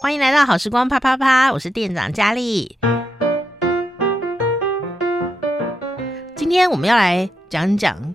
欢迎来到好时光啪啪啪，我是店长佳丽。今天我们要来讲讲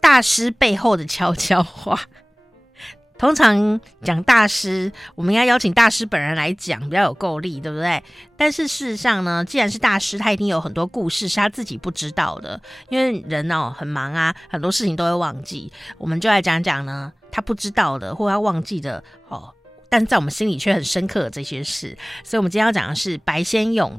大师背后的悄悄话。通常讲大师，我们应该邀请大师本人来讲，比较有够力，对不对？但是事实上呢，既然是大师，他一定有很多故事是他自己不知道的，因为人哦很忙啊，很多事情都会忘记。我们就来讲讲呢，他不知道的或他忘记的哦。但在我们心里却很深刻的这些事，所以我们今天要讲的是白先勇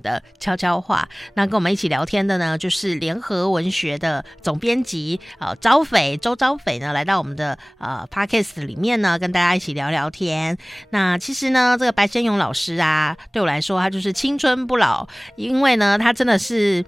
的悄悄话。那跟我们一起聊天的呢，就是联合文学的总编辑啊，昭斐周昭斐呢，来到我们的呃 Podcast 里面呢，跟大家一起聊聊天。那其实呢，这个白先勇老师啊，对我来说，他就是青春不老，因为呢，他真的是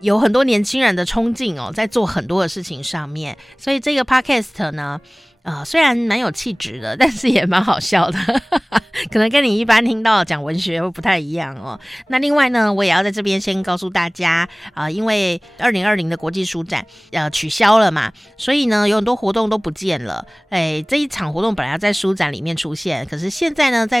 有很多年轻人的冲劲哦，在做很多的事情上面。所以这个 Podcast 呢。啊、呃，虽然蛮有气质的，但是也蛮好笑的，可能跟你一般听到讲文学会不太一样哦。那另外呢，我也要在这边先告诉大家啊、因为二零二零的国际书展呃取消了嘛，所以呢有很多活动都不见了。哎，这一场活动本来要在书展里面出现，可是现在呢，在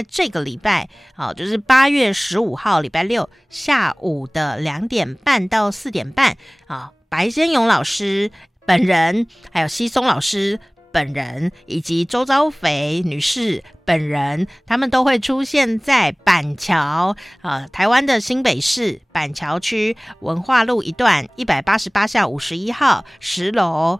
这个礼拜啊、就是八月十五号礼拜六下午的两点半到四点半啊、白先勇老师本人还有西松老师。本人以及周昭斐女士本人，他们都会出现在板桥啊、台湾的新北市板桥区文化路一段一百八十八巷五十一号十楼，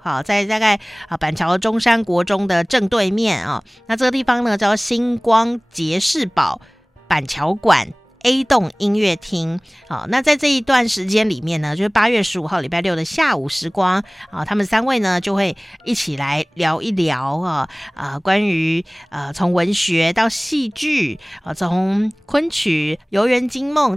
好、在大概啊板桥中山国中的正对面啊、那这个地方呢叫星光杰士堡板桥馆。A 栋音乐厅，好，那在这一段时间里面呢，就是八月十五号礼拜六的下午时光啊，他们三位呢就会一起来聊一聊啊啊，关于呃从文学到戏剧啊，从昆曲《游园惊梦》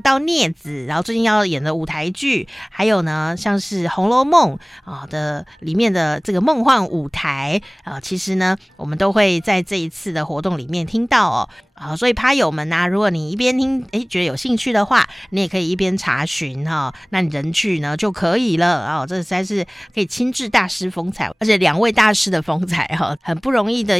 到镊子，然后最近要演的舞台剧，还有呢像是《红楼梦》啊的里面的这个梦幻舞台啊，其实呢我们都会在这一次的活动里面听到哦。啊，所以趴友们呐、啊，如果你一边听，诶、觉得有兴趣的话，你也可以一边查询哈，那你人去呢就可以了、哦。这实在是可以亲至大师风采，而且两位大师的风采哈、哦，很不容易的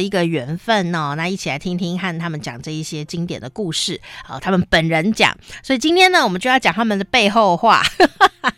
一个缘分哦。那一起来听听看他们讲这一些经典的故事，好、哦，他们本人讲。所以今天呢，我们就要讲他们的背后话。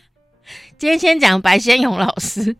今天先讲白先勇老师。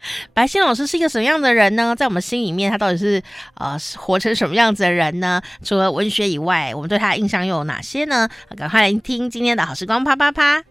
白先老师是一个什么样的人呢？在我们心里面，他到底是呃活成什么样子的人呢？除了文学以外，我们对他的印象又有哪些呢？赶快来听今天的好时光啪啪啪！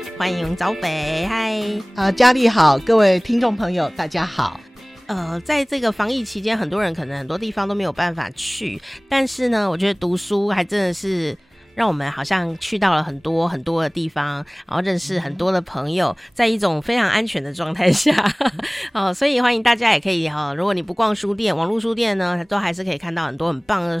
欢迎昭斐，嗨，啊，佳丽好，各位听众朋友，大家好。呃，在这个防疫期间，很多人可能很多地方都没有办法去，但是呢，我觉得读书还真的是让我们好像去到了很多很多的地方，然后认识很多的朋友，在一种非常安全的状态下，哦，所以欢迎大家也可以哈，如果你不逛书店，网络书店呢，都还是可以看到很多很棒的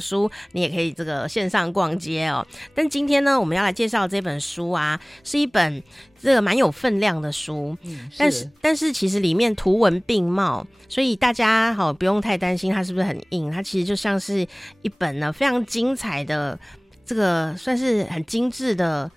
书，你也可以这个线上逛街哦。但今天呢，我们要来介绍这本书啊，是一本。这个蛮有分量的书，嗯、是但是但是其实里面图文并茂，所以大家好不用太担心它是不是很硬，它其实就像是一本呢非常精彩的这个算是很精致的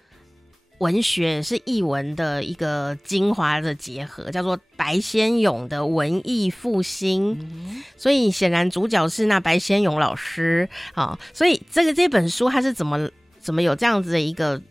文学，是译文的一个精华的结合，叫做白先勇的文艺复兴。嗯、所以显然主角是那白先勇老师啊，所以这个这本书它是怎么怎么有这样子的一个。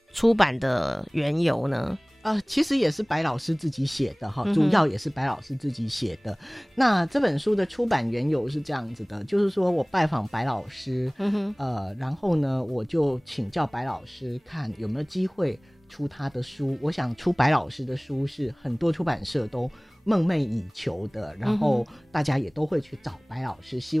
出版的缘由呢？啊、呃，其实也是白老师自己写的哈，主要也是白老师自己写的。嗯、那这本书的出版缘由是这样子的，就是说我拜访白老师，呃，然后呢，我就请教白老师看有没有机会出他的书。我想出白老师的书是很多出版社都梦寐以求的，然后大家也都会去找白老师，希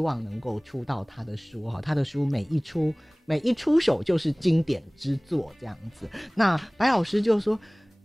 望能够出到他的书哈。他的书每一出。每一出手就是经典之作，这样子。那白老师就说：“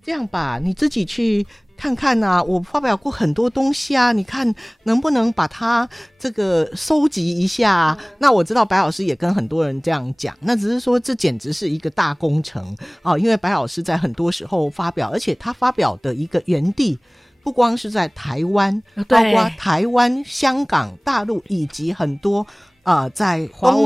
这样吧，你自己去看看呐、啊。我发表过很多东西啊，你看能不能把它这个收集一下、啊？”那我知道白老师也跟很多人这样讲，那只是说这简直是一个大工程啊！因为白老师在很多时候发表，而且他发表的一个原地不光是在台湾，包括台湾、香港、大陆以及很多。呃，在东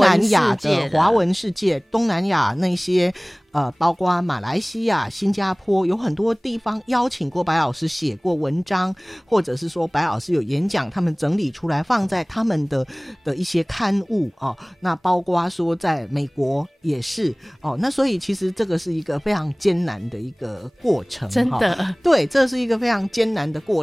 南亚的华文世界，东南亚那些呃，包括马来西亚、新加坡，有很多地方邀请过白老师写过文章，或者是说白老师有演讲，他们整理出来放在他们的的一些刊物哦。那包括说在美国也是哦。那所以其实这个是一个非常艰难的一个过程，真的、哦。对，这是一个非常艰难的过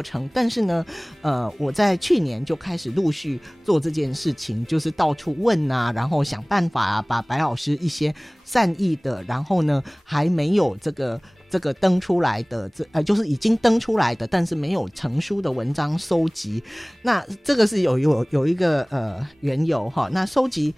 程。但是呢，呃，我在去年就开始陆续做这件事情，就是到处问啊，然后想办法啊，把白老师一些善意的，然后。呢，还没有这个这个登出来的，这呃，就是已经登出来的，但是没有成书的文章收集。那这个是有有有一个呃缘由哈。那收集。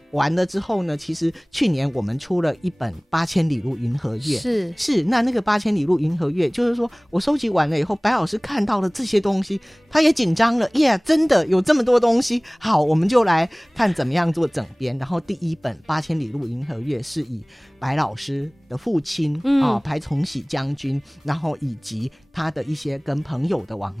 完了之后呢，其实去年我们出了一本《八千里路云和月》，是是，那那个《八千里路云和月》，就是说我收集完了以后，白老师看到了这些东西，他也紧张了，耶、yeah，真的有这么多东西，好，我们就来看怎么样做整编。然后第一本《八千里路云和月》是以白老师的父亲啊、嗯哦、白崇禧将军，然后以及他的一些跟朋友的往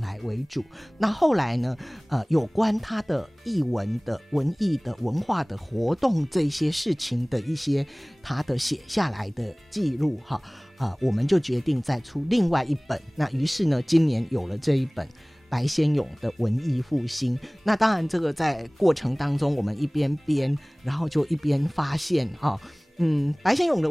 来为主。那后来呢，呃，有关他的译文的文艺的文化的活动。这些事情的一些他的写下来的记录哈啊、呃，我们就决定再出另外一本。那于是呢，今年有了这一本白先勇的文艺复兴。那当然，这个在过程当中，我们一边编，然后就一边发现啊，嗯，白先勇的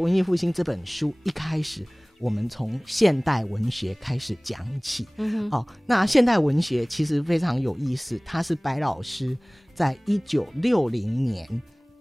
文艺复兴这本书一开始，我们从现代文学开始讲起。嗯，哦，那现代文学其实非常有意思，它是白老师在一九六零年。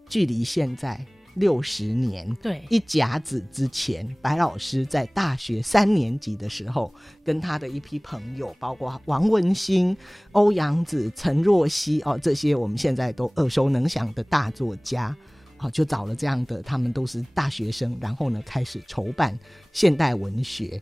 距离现在六十年，对，一甲子之前，白老师在大学三年级的时候，跟他的一批朋友，包括王文兴、欧阳子、陈若曦哦，这些我们现在都耳熟能详的大作家，好，就找了这样的，他们都是大学生，然后呢，开始筹办现代文学。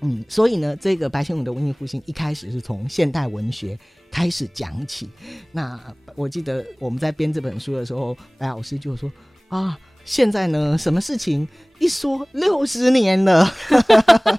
嗯，所以呢，这个白先勇的文艺复兴一开始是从现代文学开始讲起。那我记得我们在编这本书的时候，白老师就说啊。现在呢，什么事情一说六十年了，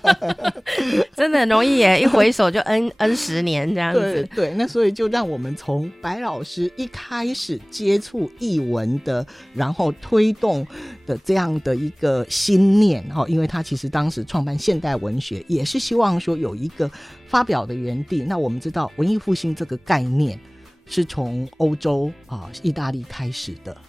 真的很容易耶！一回首就 n n 十年这样子。对，对，那所以就让我们从白老师一开始接触译文的，然后推动的这样的一个心念哈，因为他其实当时创办现代文学，也是希望说有一个发表的园地。那我们知道文艺复兴这个概念。是从欧洲啊，意大利开始的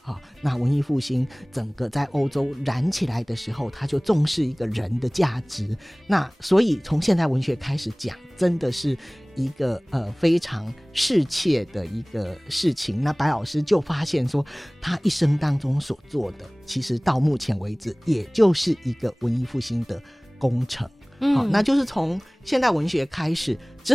啊。那文艺复兴整个在欧洲燃起来的时候，他就重视一个人的价值。那所以从现代文学开始讲，真的是一个呃非常世切的一个事情。那白老师就发现说，他一生当中所做的，其实到目前为止，也就是一个文艺复兴的工程。好、哦，那就是从现代文学开始之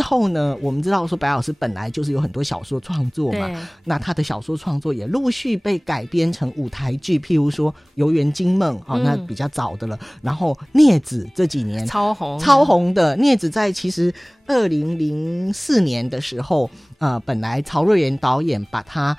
后呢，我们知道说白老师本来就是有很多小说创作嘛，那他的小说创作也陆续被改编成舞台剧，譬如说《游园惊梦》哦，那比较早的了。嗯、然后《孽子》这几年超红超红的，《孽子》在其实二零零四年的时候，呃，本来曹瑞元导演把它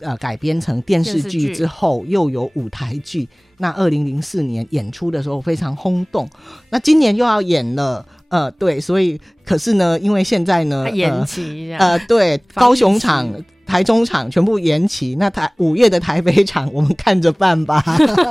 呃改编成电视剧之后，又有舞台剧。那二零零四年演出的时候非常轰动，那今年又要演了，呃，对，所以可是呢，因为现在呢，延期，呃，对，高雄场。台中场全部延期，那台五月的台北场我们看着办吧。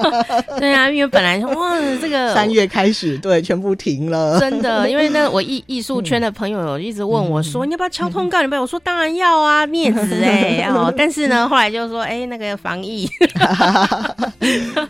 对啊，因为本来哇，这个 三月开始，对，全部停了。真的，因为那我艺艺术圈的朋友有一直问我说：“嗯、你要不要敲通告？”你不要，我说当然要啊，面子哎 哦。但是呢，后来就说：“哎、欸，那个防疫。”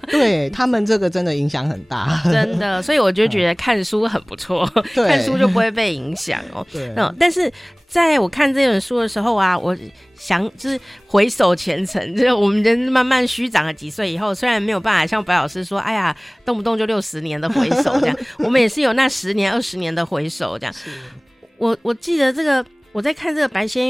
对他们这个真的影响很大，真的。所以我就觉得看书很不错，看书就不会被影响哦。对，那但是。在我看这本书的时候啊，我想就是回首前程，就是我们人慢慢虚长了几岁以后，虽然没有办法像白老师说，哎呀，动不动就六十年的回首这样，我们也是有那十年、二十年的回首这样。我我记得这个，我在看这个白先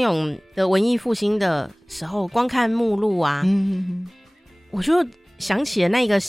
勇的文艺复兴的时候，光看目录啊，我就想起了那个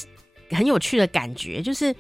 很有趣的感觉，就是。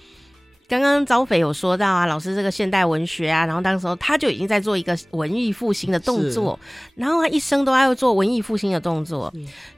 刚刚招匪有说到啊，老师这个现代文学啊，然后当时候他就已经在做一个文艺复兴的动作，然后他一生都要做文艺复兴的动作。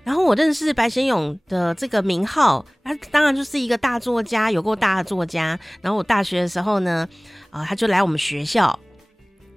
然后我认识白先勇的这个名号，他当然就是一个大作家，有够大的作家。然后我大学的时候呢，啊、呃，他就来我们学校，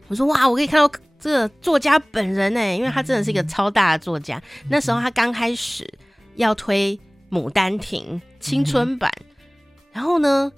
我说哇，我可以看到这个作家本人呢，因为他真的是一个超大的作家。嗯、那时候他刚开始要推《牡丹亭》青春版。然后呢，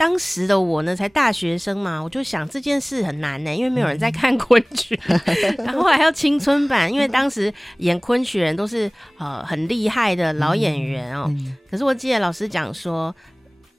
当时的我呢，才大学生嘛，我就想这件事很难呢，因为没有人在看昆曲，嗯、然后还要青春版，因为当时演昆曲人都是呃很厉害的老演员哦。嗯嗯、可是我记得老师讲说，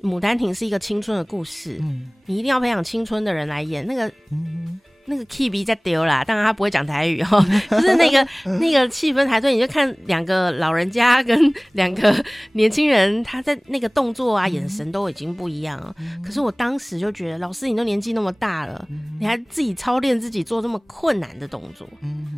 《牡丹亭》是一个青春的故事，嗯、你一定要培养青春的人来演那个。嗯那个 key 比在丢啦，当然他不会讲台语哈，就是那个那个气氛才对。你就看两个老人家跟两个年轻人，他在那个动作啊、眼神都已经不一样了。可是我当时就觉得，老师你都年纪那么大了，你还自己操练自己做这么困难的动作。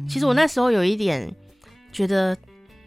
其实我那时候有一点觉得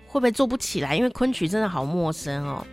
会不会做不起来，因为昆曲真的好陌生哦。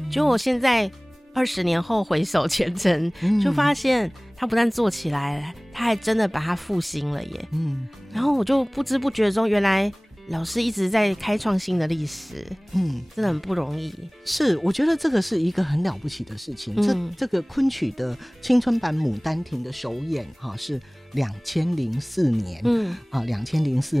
就我现在二十年后回首前程，就发现。他不但做起来了，他还真的把它复兴了耶。嗯，然后我就不知不觉中，原来老师一直在开创新的历史。嗯，真的很不容易。是，我觉得这个是一个很了不起的事情。嗯、这这个昆曲的青春版《牡丹亭》的首演，哈，是两千零四年。嗯啊，两千零四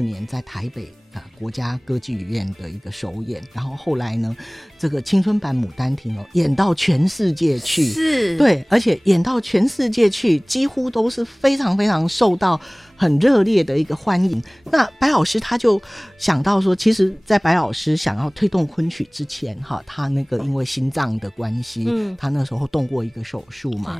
年在台北。啊，国家歌剧院的一个首演，然后后来呢，这个青春版《牡丹亭》哦，演到全世界去，是。对，而且演到全世界去，几乎都是非常非常受到很热烈的一个欢迎。那白老师他就想到说，其实，在白老师想要推动昆曲之前，哈，他那个因为心脏的关系，嗯，他那时候动过一个手术嘛，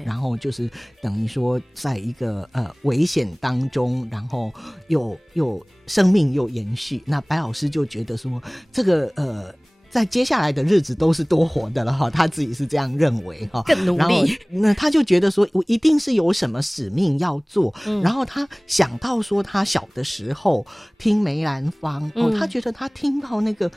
然后就是等于说，在一个呃危险当中，然后又又。生命又延续，那白老师就觉得说，这个呃，在接下来的日子都是多活的了哈，他自己是这样认为哈，更努力。那他就觉得说，我一定是有什么使命要做。嗯、然后他想到说，他小的时候听梅兰芳，哦，他觉得他听到那个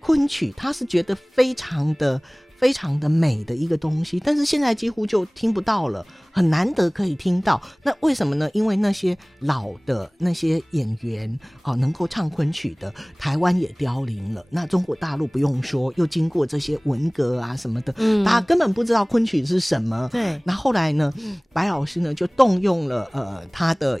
昆曲，他是觉得非常的。非常的美的一个东西，但是现在几乎就听不到了，很难得可以听到。那为什么呢？因为那些老的那些演员啊，能够唱昆曲的，台湾也凋零了。那中国大陆不用说，又经过这些文革啊什么的，嗯，大家根本不知道昆曲是什么。对。那后来呢，白老师呢就动用了呃他的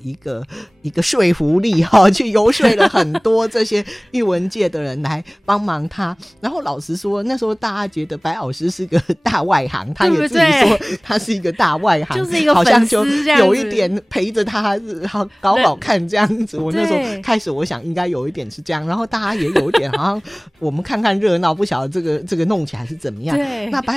一个一个说服力哈，去游说了很多这些艺文界的人来帮忙他。然后老实说，那时候大家觉得白老师是个大外行，他也自己说他是一个大外行，就是一个好像就有一点陪着他，好搞搞看这样子。我那时候开始，我想应该有一点是这样，然后大家也有一点好像我们看看热闹，不晓得这个这个弄起来是怎么样。对那白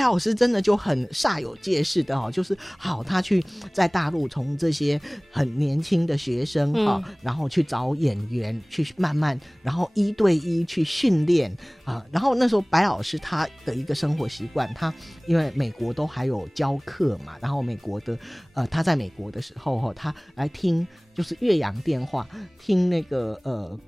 老师真的就很煞有介事的哦，就是好，他去在大陆从这些很年轻的学生哈，嗯、然后去找演员去慢慢，然后一对一去训练啊，然后那时候白老师他的一个生活习。惯他，因为美国都还有教课嘛，然后美国的，呃，他在美国的时候哈，他来听就是岳阳电话，听那个呃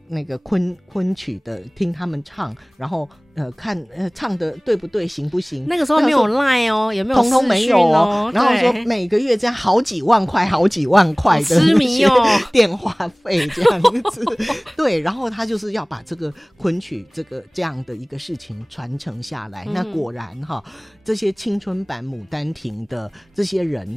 那个昆昆曲的，听他们唱，然后。呃，看呃唱的对不对，行不行？那个时候没有 Line 哦，也没有，通通没有哦。然后说每个月这样好几万块，好几万块的痴迷哦，电话费这样子。对，然后他就是要把这个昆曲这个这样的一个事情传承下来。那果然哈，这些青春版《牡丹亭》的这些人，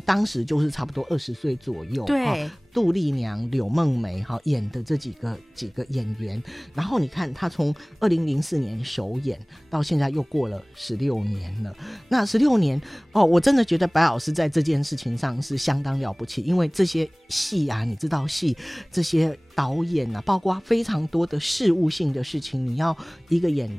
当时就是差不多二十岁左右。对。杜丽娘、柳梦梅哈演的这几个几个演员，然后你看他从二零零四年首演到现在又过了十六年了。那十六年哦，我真的觉得白老师在这件事情上是相当了不起，因为这些戏啊，你知道戏这些。导演啊，包括非常多的事务性的事情，你要一个演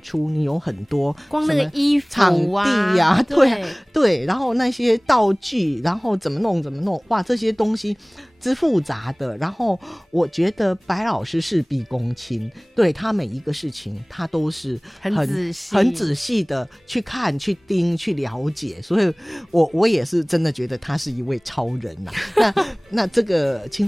出，你有很多光那个衣服、场地呀，对对，然后那些道具，然后怎么弄怎么弄，哇，这些东西之复杂的。然后我觉得白老师事必躬亲，对他每一个事情，他都是很很仔细、很仔细的去看、去盯、去了解。所以我我也是真的觉得他是一位超人呐。那 那这个青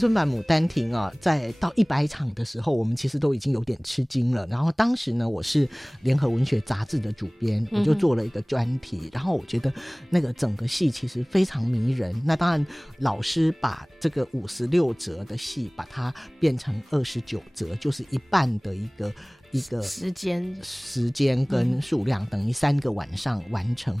春版《牡丹亭》啊，在到一百场的时候，我们其实都已经有点吃惊了。然后当时呢，我是联合文学杂志的主编，我就做了一个专题。嗯、然后我觉得那个整个戏其实非常迷人。那当然，老师把这个五十六折的戏，把它变成二十九折，就是一半的一个一个时间时间跟数量，等于三个晚上完成。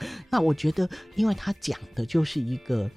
嗯、那我觉得，因为他讲的就是一个。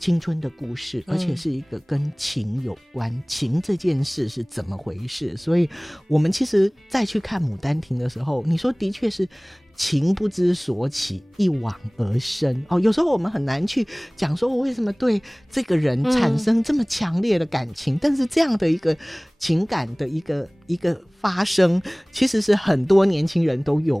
青春的故事，而且是一个跟情有关，嗯、情这件事是怎么回事？所以，我们其实再去看《牡丹亭》的时候，你说的确是情不知所起，一往而深哦。有时候我们很难去讲说，我为什么对这个人产生这么强烈的感情？嗯、但是这样的一个情感的一个一个发生，其实是很多年轻人都有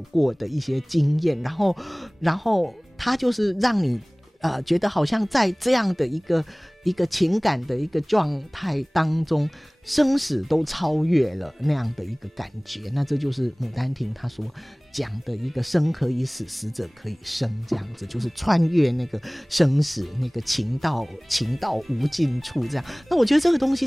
过的一些经验。然后，然后他就是让你。呃，觉得好像在这样的一个一个情感的一个状态当中，生死都超越了那样的一个感觉。那这就是《牡丹亭》他所讲的一个“生可以死，死者可以生”这样子，就是穿越那个生死，那个情到情到无尽处这样。那我觉得这个东西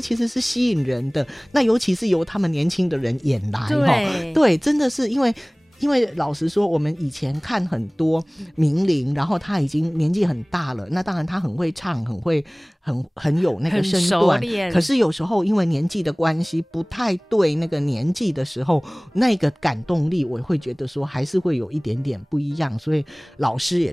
其实是吸引人的。那尤其是由他们年轻的人演来，哈，对，真的是因为。因为老实说，我们以前看很多名伶，然后他已经年纪很大了，那当然他很会唱，很会很很有那个身段。可是有时候因为年纪的关系，不太对那个年纪的时候，那个感动力，我会觉得说还是会有一点点不一样。所以老师也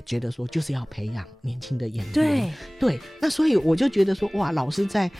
觉得说，就是要培养年轻的演员。对对，那所以我就觉得说，哇，老师在。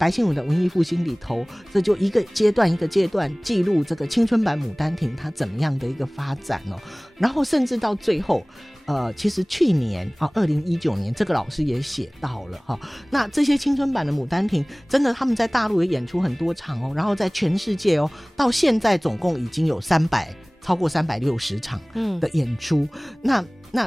白先勇的文艺复兴里头，这就一个阶段一个阶段记录这个青春版《牡丹亭》它怎么样的一个发展哦，然后甚至到最后，呃，其实去年啊，二零一九年，这个老师也写到了哈，那这些青春版的《牡丹亭》真的他们在大陆也演出很多场哦，然后在全世界哦，到现在总共已经有三百超过三百六十场的演出，嗯、那那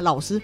老师。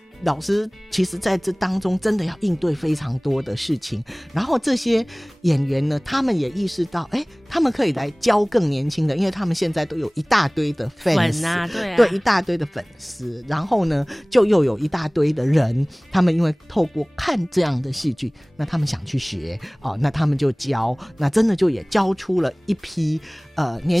老师其实在这当中真的要应对非常多的事情，然后这些演员呢，他们也意识到，哎，他们可以来教更年轻的，因为他们现在都有一大堆的粉丝。啊，对啊，对，一大堆的粉丝，然后呢，就又有一大堆的人，他们因为透过看这样的戏剧，那他们想去学哦，那他们就教，那真的就也教出了一批。呃，年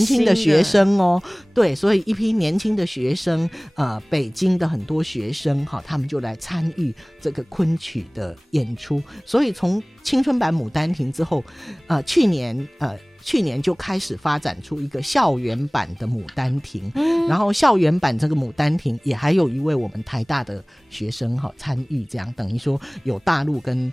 轻的学生哦，对，所以一批年轻的学生，呃，北京的很多学生哈，他们就来参与这个昆曲的演出。所以从青春版《牡丹亭》之后，呃，去年呃，去年就开始发展出一个校园版的《牡丹亭》，嗯，然后校园版这个《牡丹亭》也还有一位我们台大的学生哈参与，这样等于说有大陆跟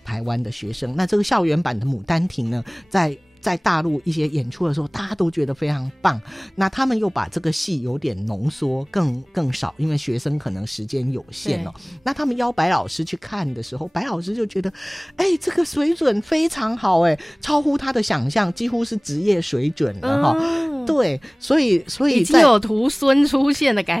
台湾的学生。那这个校园版的《牡丹亭》呢，在在大陆一些演出的时候，大家都觉得非常棒。那他们又把这个戏有点浓缩，更更少，因为学生可能时间有限哦。那他们邀白老师去看的时候，白老师就觉得，哎、欸，这个水准非常好，哎，超乎他的想象，几乎是职业水准了哈。嗯、对，所以所以已经有徒孙出现的感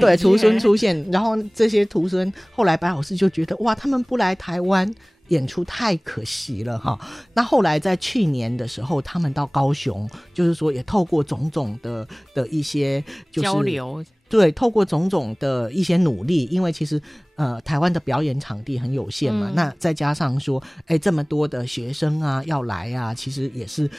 觉，对，徒孙出现，然后这些徒孙后来白老师就觉得，哇，他们不来台湾。演出太可惜了哈，那后来在去年的时候，他们到高雄，就是说也透过种种的的一些、交流，对，透过种种的一些努力，因为其实。呃，台湾的表演场地很有限嘛，嗯、那再加上说，哎、欸，这么多的学生啊要来啊，其实也是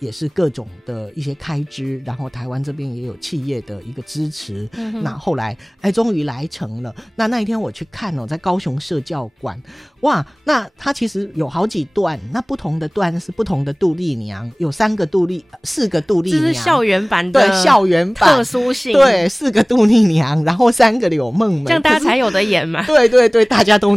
也是各种的一些开支，然后台湾这边也有企业的一个支持。嗯、那后来，哎、欸，终于来成了。那那一天我去看哦，在高雄社教馆，哇，那它其实有好几段，那不同的段是不同的杜丽娘，有三个杜丽，四个杜丽娘，这是校园版的，对，校园版特殊性，对，四个杜丽娘，然后三个柳梦梅，这样大家才有得演嘛，对。对对对，大家都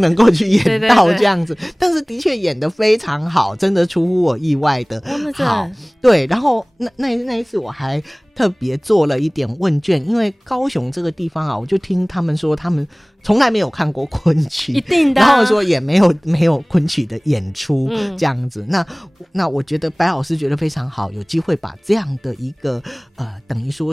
能够去演到这样子，对对对，但是的确演的非常好，真的出乎我意外的好。对，然后那那那一次我还特别做了一点问卷，因为高雄这个地方啊，我就听他们说他们。从来没有看过昆曲，一定的。然后说也没有没有昆曲的演出这样子。嗯、那那我觉得白老师觉得非常好，有机会把这样的一个呃，等于说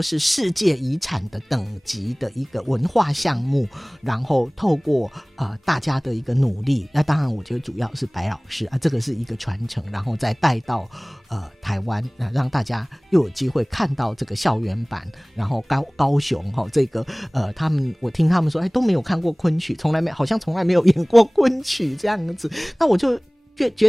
是世界遗产的等级的一个文化项目，然后透过呃大家的一个努力，那当然我觉得主要是白老师啊，这个是一个传承，然后再带到呃台湾，那让大家又有机会看到这个校园版，然后高高雄哈、这个呃他们我听他们说哎都没有看。过昆曲，从来没好像从来没有演过昆曲这样子，那我就觉觉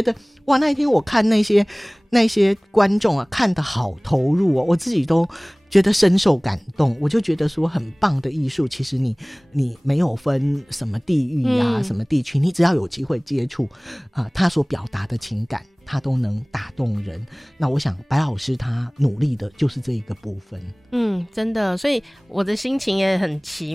得哇，那一天我看那些那些观众啊，看得好投入哦，我自己都觉得深受感动。我就觉得说，很棒的艺术，其实你你没有分什么地域呀、啊，嗯、什么地区，你只要有机会接触啊、呃，他所表达的情感。他都能打动人，那我想白老师他努力的就是这一个部分。嗯，真的，所以我的心情也很奇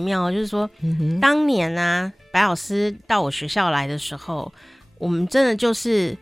妙，就是说，嗯，当年啊，白老师到我学校来的时候，我们真的就是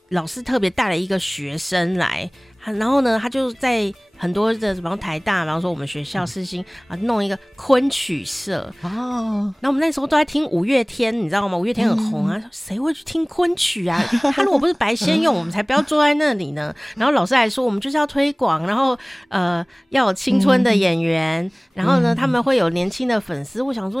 老师特别带了一个学生来，然后呢，他就在。很多的，比方台大，比方说我们学校世新啊，弄一个昆曲社哦。然后我们那时候都在听五月天，你知道吗？五月天很红啊，谁、嗯、会去听昆曲啊？他如果不是白先勇，我们才不要坐在那里呢。然后老师还说，我们就是要推广，然后呃要有青春的演员，嗯、然后呢他们会有年轻的粉丝。我想说，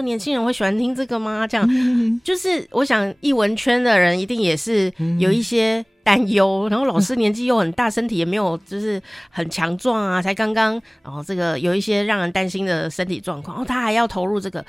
年轻人会喜欢听这个吗？这样、嗯、就是我想艺文圈的人一定也是有一些。担忧，然后老师年纪又很大，身体也没有就是很强壮啊，才刚刚，然后这个有一些让人担心的身体状况，然后他还要投入这个，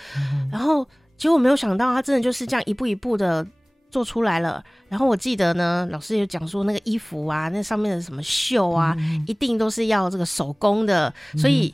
然后结果没有想到他真的就是这样一步一步的做出来了。然后我记得呢，老师有讲说那个衣服啊，那上面的什么绣啊，一定都是要这个手工的，所以。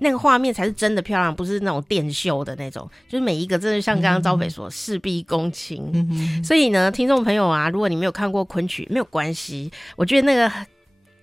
那个画面才是真的漂亮，不是那种电秀的那种，就是每一个真的像刚刚昭斐说，事必躬亲。嗯、所以呢，听众朋友啊，如果你没有看过昆曲，没有关系。我觉得那个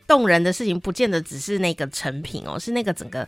动人的事情，不见得只是那个成品哦，是那个整个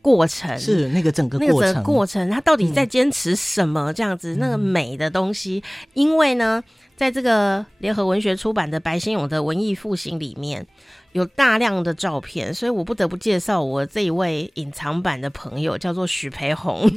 过程，是那个整个过程，那个整个过程，他到底在坚持什么？这样子、嗯，那个美的东西，因为呢，在这个联合文学出版的白先勇的文艺复兴里面。有大量的照片，所以我不得不介绍我这一位隐藏版的朋友，叫做许培红。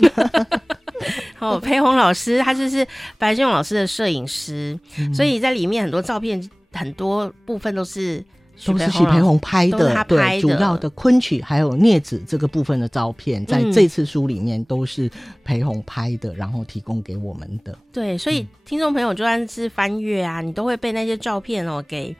好，培红老师，他就是白俊勇老师的摄影师、嗯，所以在里面很多照片，很多部分都是。都是许培宏拍的，拍主要的昆曲还有镊子这个部分的照片，在这次书里面都是培宏拍的，然后提供给我们的。对，所以听众朋友就算是翻阅啊，你都会被那些照片哦给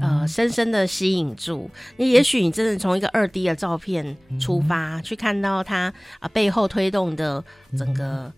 呃深深的吸引住。你也许你真的从一个二 D 的照片出发，去看到它啊背后推动的整个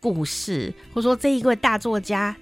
故事，或者说这一位大作家。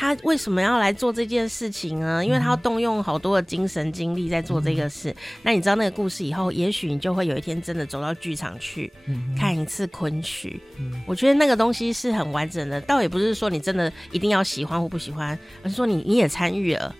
他为什么要来做这件事情呢？因为他要动用好多的精神精力在做这个事。嗯、那你知道那个故事以后，也许你就会有一天真的走到剧场去、嗯、看一次昆曲、嗯。我觉得那个东西是很完整的，倒也不是说你真的一定要喜欢或不喜欢，而是说你你也参与了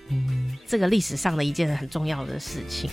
这个历史上的一件很重要的事情。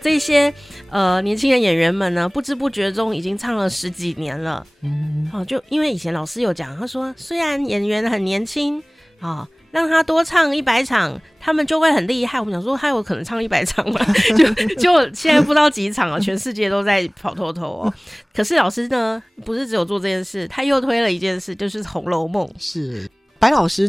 这些。呃，年轻的演员们呢，不知不觉中已经唱了十几年了。嗯，好、哦，就因为以前老师有讲，他说虽然演员很年轻，啊、哦，让他多唱一百场，他们就会很厉害。我们想说，他有可能唱一百场吗？就就现在不知道几场了，全世界都在跑透透哦。可是老师呢，不是只有做这件事，他又推了一件事，就是《红楼梦》。是。白老师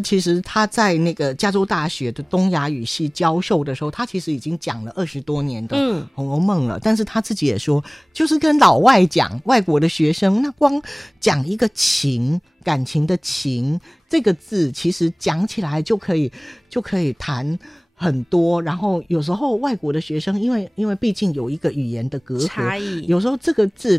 其实他在那个加州大学的东亚语系教授的时候，他其实已经讲了二十多年的《红楼梦》了。但是他自己也说，就是跟老外讲，外国的学生，那光讲一个情，感情的情这个字，其实讲起来就可以就可以谈很多。然后有时候外国的学生，因为因为毕竟有一个语言的隔阂，有时候这个字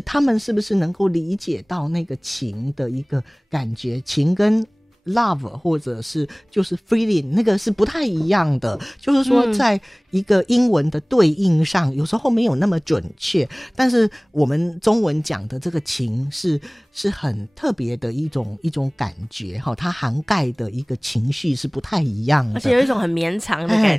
他们是不是能够理解到那个情的一个感觉？情跟 love 或者是就是 feeling 那个是不太一样的，就是说在一个英文的对应上，有时候没有那么准确，但是我们中文讲的这个情是是很特别的一种一种感觉哈，它涵盖的一个情绪是不太一样的，而且有一种很绵长的感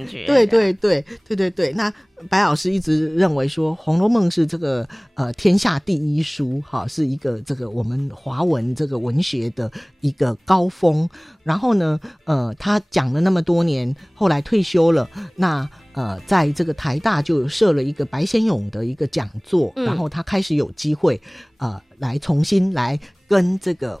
觉。对对对对对对，那。白老师一直认为说，《红楼梦》是这个呃天下第一书，哈，是一个这个我们华文这个文学的一个高峰。然后呢，呃，他讲了那么多年，后来退休了，那呃，在这个台大就设了一个白先勇的一个讲座，然后他开始有机会呃来重新来。跟这个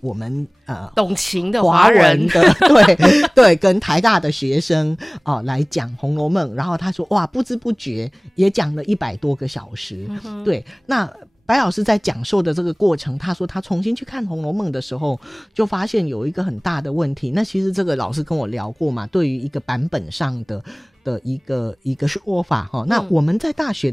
我们呃懂情的华人的 对对，跟台大的学生啊、呃、来讲《红楼梦》，然后他说哇，不知不觉也讲了一百多个小时。嗯、对，那白老师在讲授的这个过程，他说他重新去看《红楼梦》的时候，就发现有一个很大的问题。那其实这个老师跟我聊过嘛，对于一个版本上的。的一个一个说法哈，那我们在大学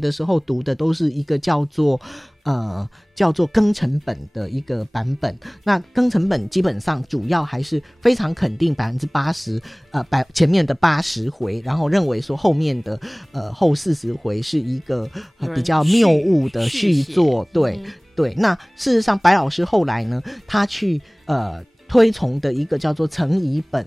的时候读的都是一个叫做呃叫做庚成本的一个版本。那庚成本基本上主要还是非常肯定百分之八十呃百前面的八十回，然后认为说后面的呃后四十回是一个比较谬误的续作。对对，那事实上白老师后来呢，他去呃。推崇的一个叫做程乙本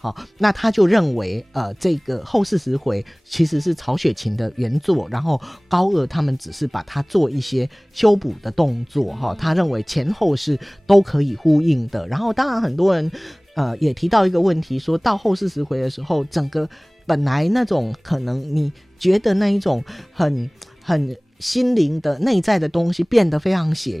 哈，那他就认为呃这个后四十回其实是曹雪芹的原作，然后高鹗他们只是把它做一些修补的动作哈，他认为前后是都可以呼应的。然后当然很多人呃也提到一个问题，说到后四十回的时候，整个本来那种可能你觉得那一种很很。心灵的内在的东西变得非常写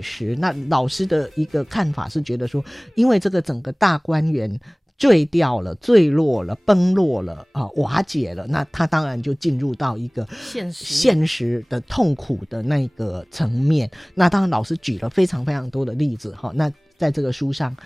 实。那老师的一个看法是觉得说，因为这个整个大观园坠掉了、坠落了、崩落了啊、呃，瓦解了，那他当然就进入到一个现实现实的痛苦的那个层面。那当然，老师举了非常非常多的例子哈。那在这个书上。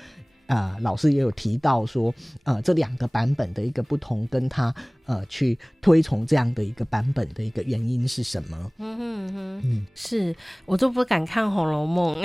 啊、呃，老师也有提到说，呃，这两个版本的一个不同，跟他呃去推崇这样的一个版本的一个原因是什么？嗯哼哼，嗯，是我都不敢看《红楼梦》，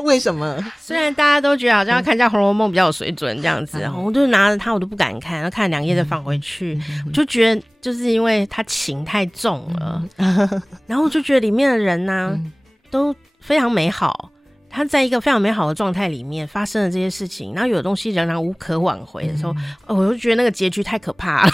为什么？虽然大家都觉得好像要看一下《红楼梦》比较有水准这样子，嗯、我就拿着它，我都不敢看，要看两页再放回去，嗯、我就觉得就是因为它情太重了，嗯、然后我就觉得里面的人呢、啊嗯、都非常美好。他在一个非常美好的状态里面发生了这些事情，然后有的东西仍然无可挽回的时候，嗯、我就觉得那个结局太可怕了。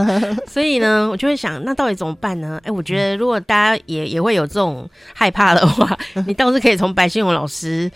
所以呢，我就会想，那到底怎么办呢？哎、欸，我觉得如果大家也也会有这种害怕的话，你倒是可以从白先勇老师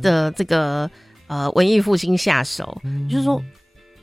的这个呃文艺复兴下手，嗯、就是说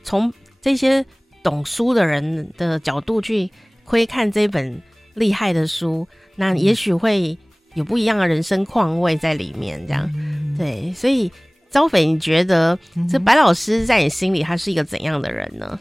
从这些懂书的人的角度去窥看这本厉害的书，那也许会。有不一样的人生况味在里面，这样、嗯、对，所以招斐，你觉得这白老师在你心里他是一个怎样的人呢？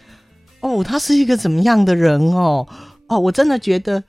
哦，他是一个怎么样的人哦？哦，我真的觉得，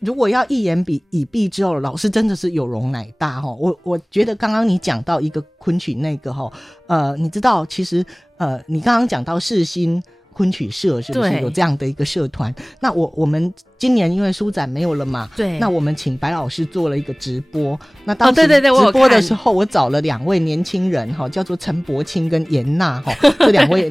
如果要一言比以蔽之后，老师真的是有容乃大哈、哦。我我觉得刚刚你讲到一个昆曲那个哈，呃，你知道其实呃，你刚刚讲到世新昆曲社是不是有这样的一个社团？那我我们。今年因为书展没有了嘛，对，那我们请白老师做了一个直播。那当时直播的时候，我找了两位年轻人哈，叫做陈柏青跟严娜哈，这两位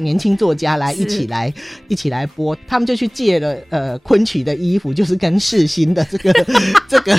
年轻作家来一起来一起来播。他们就去借了呃昆曲的衣服，就是跟世新的 这个 这个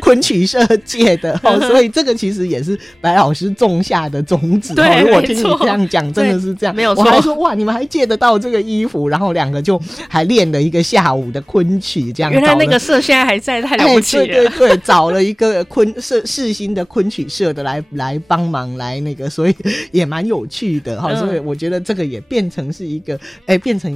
昆曲社借的哦，所以这个其实也是白老师种下的种子。对，如果听你这样讲，真的是这样。没有错，我还说哇，你们还借得到这个衣服，然后两个就还练了一个下午的昆曲。这样原来那个社现在还在，太了不起了。对对对，找了一个昆社世新的昆曲社的来来帮忙来那个，所以也蛮有趣的哈。所以我觉得这个也变成是一个，哎，变成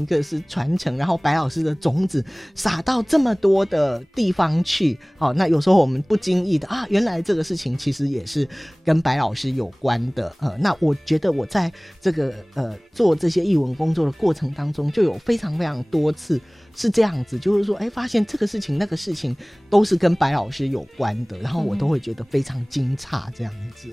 一个是传承，然后白老师的种子撒到这么多的地方去。好，那有时候我们不经意的啊，原来这个事情其实也是跟白老师有关的。呃，那我觉得我在这个呃做这些译文工作的过程当中，就有非常非常多次。是这样子，就是说，哎，发现这个事情、那个事情都是跟白老师有关的，然后我都会觉得非常惊诧，这样子，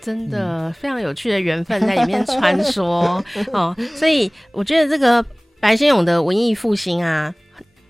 真的、嗯、非常有趣的缘分在里面穿梭 哦。所以我觉得这个白先勇的文艺复兴啊，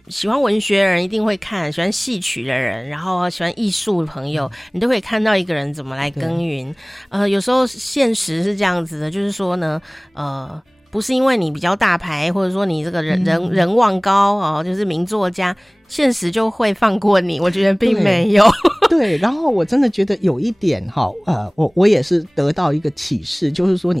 喜欢文学的人一定会看，喜欢戏曲的人，然后喜欢艺术的朋友，你都会看到一个人怎么来耕耘。呃，有时候现实是这样子的，就是说呢，呃。不是因为你比较大牌，或者说你这个人人人望高哦，就是名作家。现实就会放过你，我觉得并没有。对，然后我真的觉得有一点哈，呃，我我也是得到一个启示，就是说，你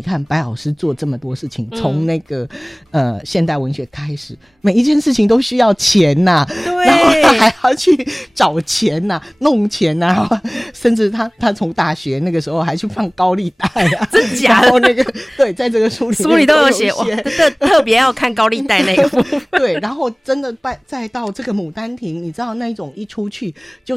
看白老师做这么多事情，从那个、嗯、呃现代文学开始，每一件事情都需要钱呐、啊，对，然后他还要去找钱呐、啊，弄钱呐、啊，然后甚至他他从大学那个时候还去放高利贷啊，真假的？然后那个对，在这个书里书里都有写，特特别要看高利贷那个。对，然后真的拜再到这个牡丹。丹亭，你知道那种一出去就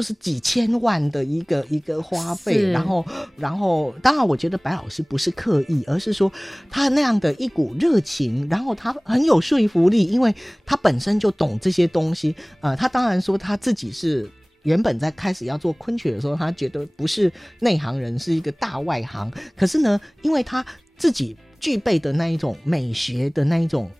是几千万的一个一个花费，然后然后当然我觉得白老师不是刻意，而是说他那样的一股热情，然后他很有说服力，因为他本身就懂这些东西。呃，他当然说他自己是原本在开始要做昆曲的时候，他觉得不是内行人，是一个大外行。可是呢，因为他自己。具备的那一种美学的那一种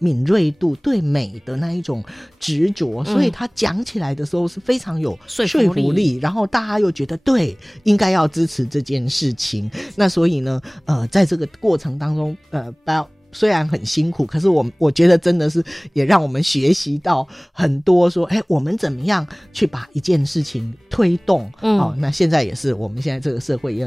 敏锐度，对美的那一种执着，所以他讲起来的时候是非常有说服力，然后大家又觉得对，应该要支持这件事情。那所以呢，呃，在这个过程当中，呃，白虽然很辛苦，可是我我觉得真的是也让我们学习到很多。说，哎，我们怎么样去把一件事情推动？嗯，哦，那现在也是我们现在这个社会也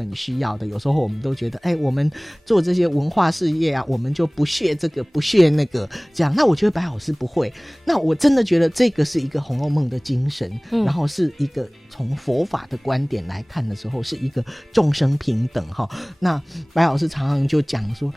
很需要的。有时候我们都觉得，哎，我们做这些文化事业啊，我们就不屑这个，不屑那个，这样。那我觉得白老师不会。那我真的觉得这个是一个《红楼梦》的精神，嗯，然后是一个从佛法的观点来看的时候，是一个众生平等。哈，那白老师常常就讲说，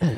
呃。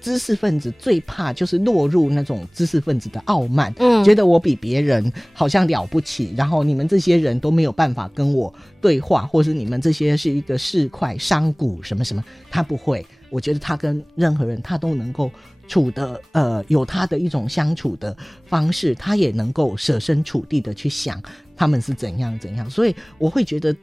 知识分子最怕就是落入那种知识分子的傲慢，嗯，觉得我比别人好像了不起，然后你们这些人都没有办法跟我对话，或是你们这些是一个市侩商贾什么什么，他不会。我觉得他跟任何人他都能够处的，呃，有他的一种相处的方式，他也能够设身处地的去想他们是怎样怎样，所以我会觉得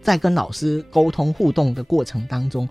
在跟老师沟通互动的过程当中。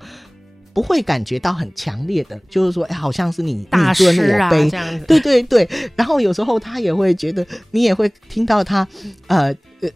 不会感觉到很强烈的，就是说，哎，好像是你大尊我卑，这样子。对对对。然后有时候他也会觉得，你也会听到他，呃，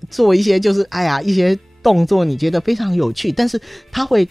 做一些就是，哎呀，一些动作，你觉得非常有趣，但是他会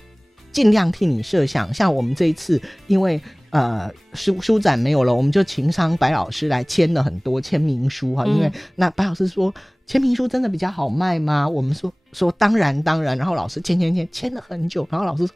尽量替你设想。像我们这一次，因为呃书书展没有了，我们就情商白老师来签了很多签名书哈，因为那白老师说，签名书真的比较好卖吗？我们说。说当然当然，然后老师签签签签了很久，然后老师说：“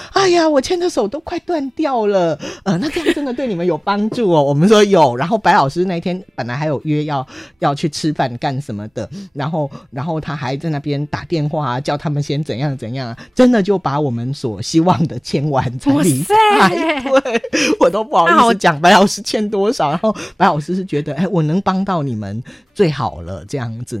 哎呀，我牵的手都快断掉了。”呃，那这样真的对你们有帮助哦？我们说有。然后白老师那天本来还有约要要去吃饭干什么的，然后然后他还在那边打电话啊，叫他们先怎样怎样啊，真的就把我们所希望的签完才离开。对，我都不好意思讲白老师签多少，然后白老师是觉得哎，我能帮到你们最好了这样子。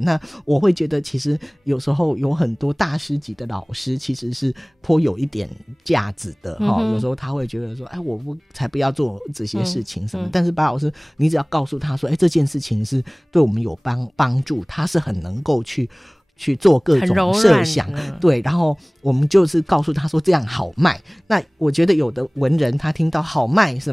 那我会觉得其实有时候有。有很多大师级的老师其实是颇有一点价值的哈、嗯，有时候他会觉得说，哎，我不才不要做这些事情什么。但是白老师，你只要告诉他说，哎，这件事情是对我们有帮帮助，他是很能够去去做各种设想，对。然后我们就是告诉他说这样好卖。那我觉得有的文人他听到好卖什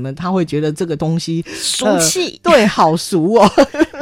么，他会觉得这个东西俗气、呃，对，好俗哦。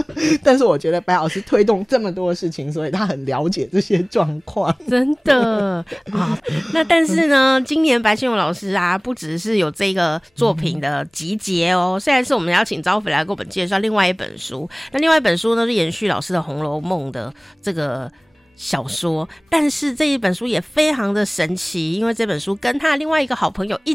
但是我觉得白老师推动这么多事情，所以他很了解这些状况。真的啊，那但是呢，今年白先勇老师啊，不只是有这个作品的集结哦，虽然是我们邀请招斐来给我们介绍另外一本书，那另外一本书呢是延续老师的《红楼梦》的这个。小说，但是这一本书也非常的神奇，因为这本书跟他另外一个好朋友一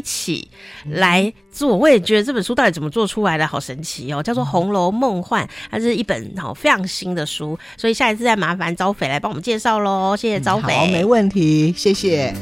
起来做，我也觉得这本书到底怎么做出来的，好神奇哦，叫做《红楼梦幻》，它是一本好非常新的书，所以下一次再麻烦招斐来帮我们介绍喽，谢谢招斐。好，没问题，谢谢。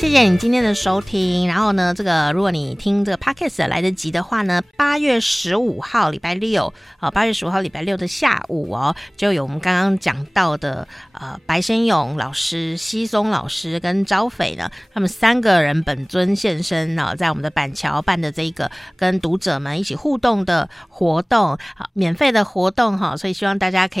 谢谢你今天的收听，然后呢，这个如果你听这个 podcast 来得及的话呢，八月十五号礼拜六，啊，八月十五号礼拜六的下午哦，就有我们刚刚讲到的呃白先勇老师、西松老师跟昭斐呢，他们三个人本尊现身呢，在我们的板桥办的这一个跟读者们一起互动的活动，好，免费的活动哈，所以希望大家可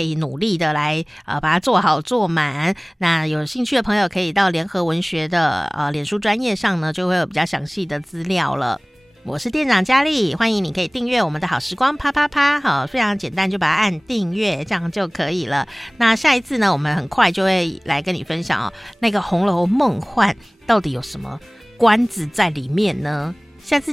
以努力的来呃把它做好做满。那有兴趣的朋友可以到联合文学的呃。脸书专业上呢，就会有比较详细的资料了。我是店长佳丽，欢迎你可以订阅我们的好时光啪啪啪，好，非常简单，就把它按订阅，这样就可以了。那下一次呢，我们很快就会来跟你分享哦，那个《红楼梦幻》到底有什么关子在里面呢？下次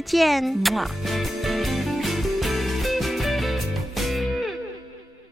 见。